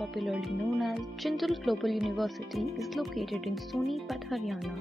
popularly known as Jindal Global University, is located in Sonipat, Haryana.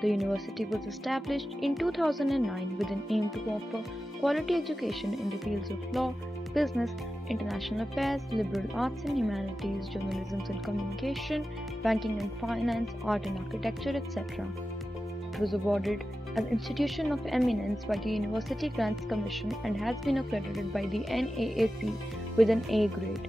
The university was established in 2009 with an aim to offer quality education in the fields of law, business, international affairs, liberal arts and humanities, journalism and communication, banking and finance, art and architecture, etc. It was awarded as Institution of Eminence by the University Grants Commission and has been accredited by the NAAC with an A grade.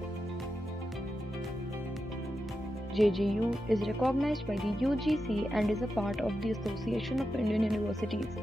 JGU is recognized by the UGC and is a part of the Association of Indian Universities.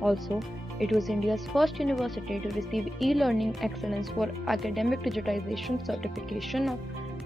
Also, it was India's first university to receive e-learning excellence for academic digitization certification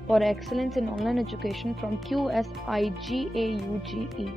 for excellence in online education from QS I-GAUGE.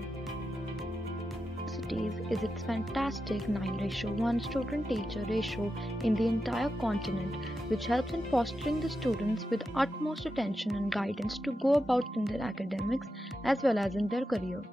Is its fantastic 9 ratio 1 student teacher ratio in the entire continent, which helps in fostering the students with utmost attention and guidance to go about in their academics as well as in their career.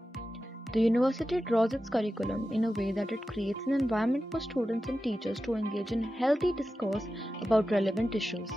The university draws its curriculum in a way that it creates an environment for students and teachers to engage in healthy discourse about relevant issues.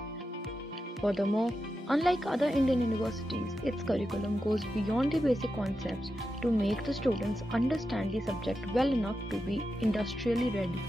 Furthermore, unlike other Indian universities, its curriculum goes beyond the basic concepts to make the students understand the subject well enough to be industrially ready.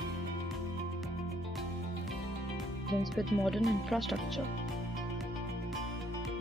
With modern infrastructure.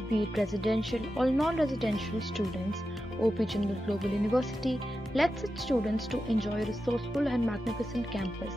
Be it residential or non-residential students, OP Jindal Global University lets its students to enjoy a resourceful and magnificent campus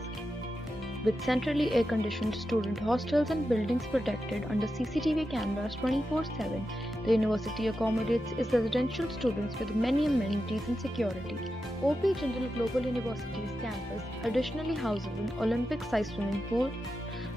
with centrally air-conditioned student hostels and buildings protected under CCTV cameras 24-7, the university accommodates its residential students with many amenities and security. OP Jindal Global University's campus additionally houses an Olympic-sized swimming pool,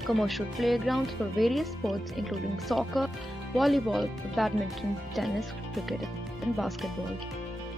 commercial playgrounds for various sports including soccer, volleyball, badminton, tennis, cricket, and basketball.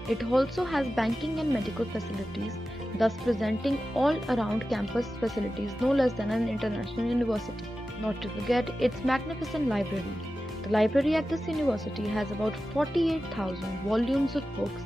It also has banking and medical facilities, thus presenting all-around campus facilities no less than an international university. Not to forget its magnificent library. The library at this university has about 48,000 volumes of books,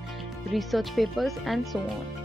research papers and so on.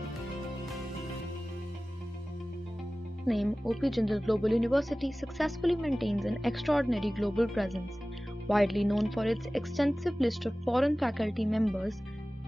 Name OP Jindal Global University successfully maintains an extraordinary global presence. Widely known for its extensive list of foreign faculty members,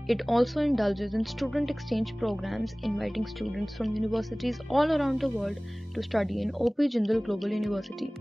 it also indulges in student exchange programs, inviting students from universities all around the world to study in OP Jindal Global University.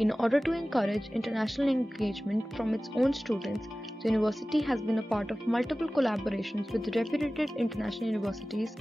In order to encourage international engagement from its own students, the university has been a part of multiple collaborations with reputed international universities,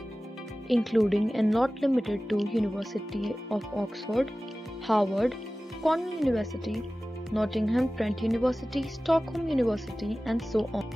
including and not limited to University of Oxford, Harvard, Cornell University, Nottingham Trent University, Stockholm University, and so on.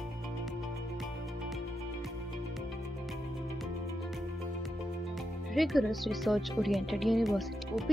Rigorous research oriented university. OP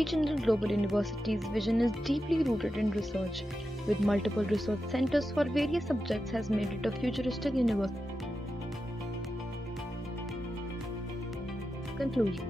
Global University's vision is deeply rooted in research, with multiple research centers for various subjects has made it a futuristic university. Conclusion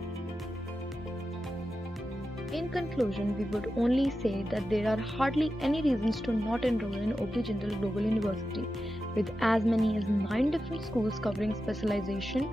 In conclusion, we would only say that there are hardly any reasons to not enroll in OP Global University, with as many as 9 different schools covering specialization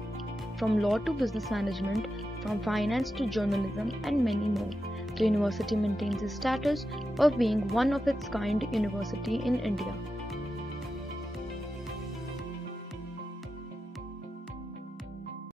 from law to business management, from finance to journalism, and many more. The university maintains the status of being one of its kind university in India.